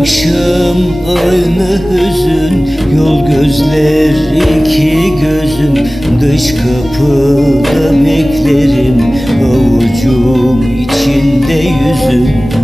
Akşam aynı hüzün Yol gözler iki gözüm. Dış kapıda beklerim Avucum içinde yüzüm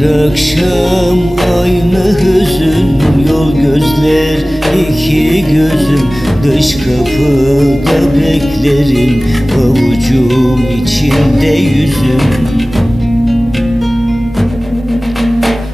Her akşam aynı hüzün Yol gözler iki gözüm. Dış kapıda beklerim Avucum içinde yüzüm.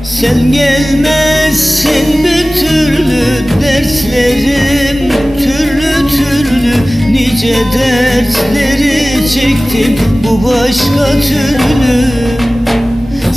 Sen gelmezsin bir türlü derslerim Türlü türlü. Nice dertleri çektim Bu başka türlü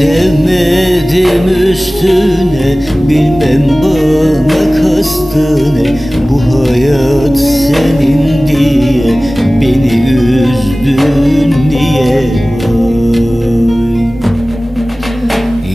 Sevmedim üstüne Bilmem bana kastı ne Bu hayat senin diye Beni üzdün diye. Vay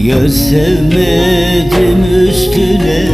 Ya sevmedim üstüne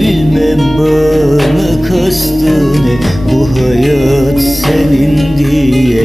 Bilmem bana kastı ne Bu hayat senin diye